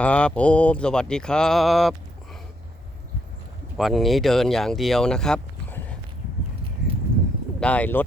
ครับผมสวัสดีครับ วันนี้เดินอย่างเดียวนะครับ ได้ลด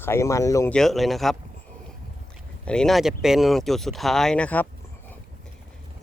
ไขมันลงเยอะเลยนะครับ อันนี้น่าจะเป็นจุดสุดท้ายนะครับ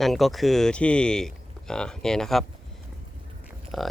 นั่นก็คือที่เนี่ยนะครับ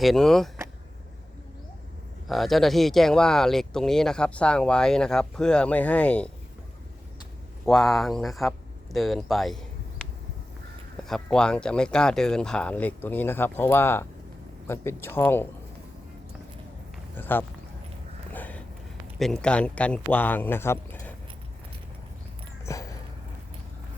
เห็นเจ้าหน้าที่แจ้งว่าเหล็กตรงนี้นะครับสร้างไว้นะครับเพื่อไม่ให้กวางนะครับเดินไป นะครับ กวางจะไม่กล้าเดินผ่านเหล็กตัวนี้นะครับ เพราะว่ามันเป็นช่องนะครับ เป็นการกันกวางนะครับ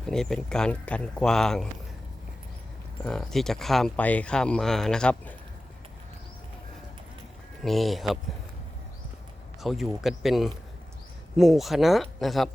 อันนี้เป็นการกันกวางที่จะข้ามไปข้ามมานะครับ นี่ครับ เขาอยู่กันเป็นหมู่คณะนะครับ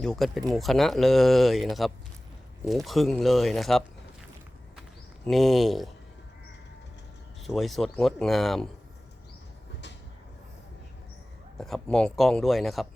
อยู่กันเป็นหมู่คณะเลยนะครับ หูพึ่งเลยนะครับ นี่ สวยสดงดงามนะครับ มองกล้องด้วยนะครับ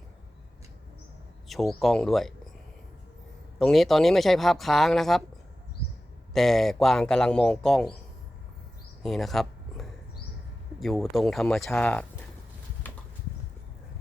โชว์กล้องด้วย ตรงนี้ตอนนี้ไม่ใช่ภาพค้างนะครับ แต่กวางกำลังมองกล้อง นี่นะครับ อยู่ตรงธรรมชาติ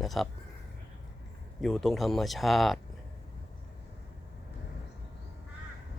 นะครับ อยู่ตรงธรรมชาติ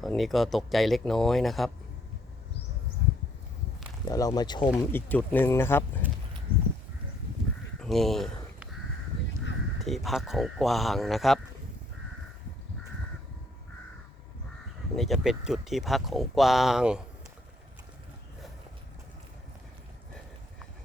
ตอนนี้ก็ตกใจเล็กน้อยนะครับ เดี๋ยวเรามาชมอีกจุดหนึ่งนะครับ นี่ ที่พักของกวางนะครับนี่จะเป็นจุดที่พักของกวาง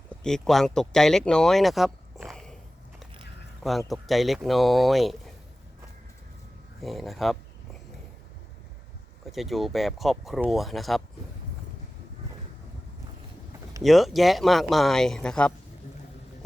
เมื่อกี้กวางตกใจเล็กน้อยนะครับ กวางตกใจเล็กน้อยนี่นะครับ ก็จะอยู่แบบครอบครัวนะครับ เยอะแยะมากมายนะครับ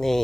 นี่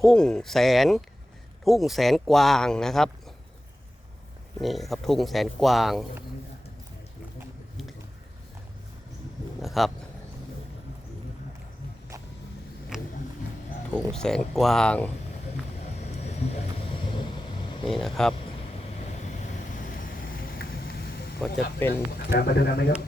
ทุ่งแสน ทุ่งแสนกวางนะครับ นี่ครับทุ่งแสนกวางนะครับทุ่งแสนกวาง นี่นะครับ ก็จะเป็นการมาดูกันไหมครับ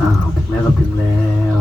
อ้าวถึงแล้วครับถึงแล้ว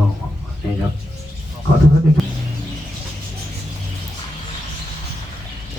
นี่ครับขอโทษด้วยครับ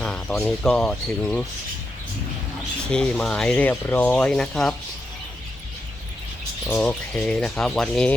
อ่าตอนนี้ก็ถึงที่หมายเรียบร้อยนะครับ โอเคนะครับ วันนี้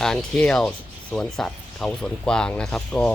การเที่ยวสวนสัตว์เขาสวนกวางนะครับ ก็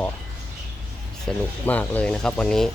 สนุกมากเลยนะครับ วันนี้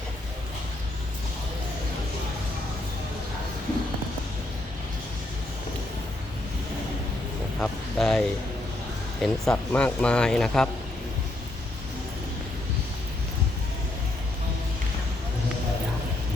นะครับ ได้เห็นสัตว์มากมายนะครับ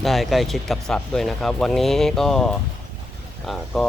ได้ใกล้ชิดกับสัตว์ด้วยนะครับ วันนี้ก็ก็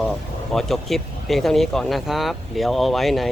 ขอจบคลิปเพียงเท่านี้ก่อนนะครับ เดี๋ยวเอาไว้ใน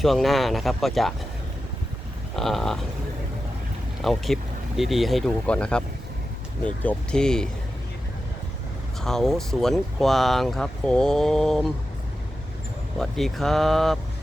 ช่วงหน้านะครับก็จะอเอาคลิปดีๆ ให้ดูก่อนนะครับนี่จบที่เขาสวนกวางครับผม วัสดีครับ